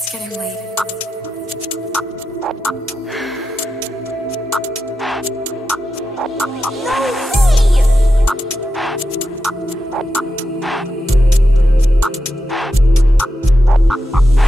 It's getting late. No way!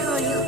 よ。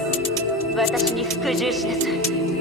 私に服従しなさい。